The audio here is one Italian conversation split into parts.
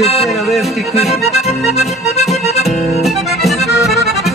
piacere averti qui.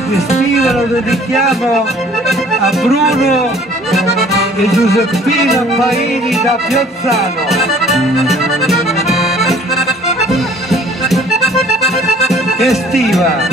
Quest'io lo dedichiamo a Bruno e Giuseppina Paini da Piozzano. Estiva,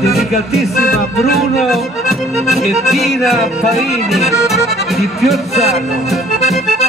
dedicatissima a Bruno e Tina Paini di Piozzano.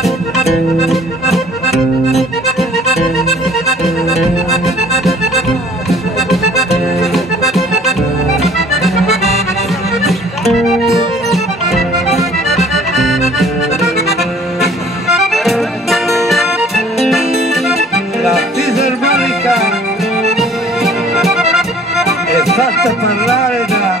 Fatta parlare da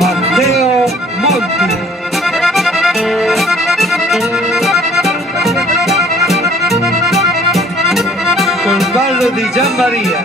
Matteo Monti. Col ballo di Gianmaria.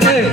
Eh.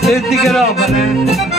Senti che roba, ne?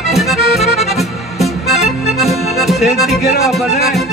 Senti che roba, ne?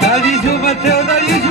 Dagli giù Matteo, dagli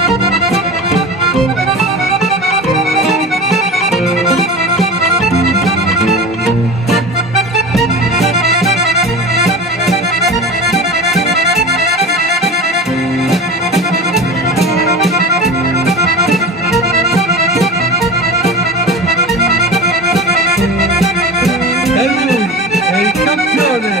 campione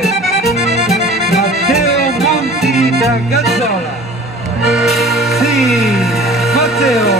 Matteo Monti da Gazzola. Sì, Matteo,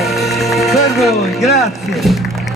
per voi, grazie.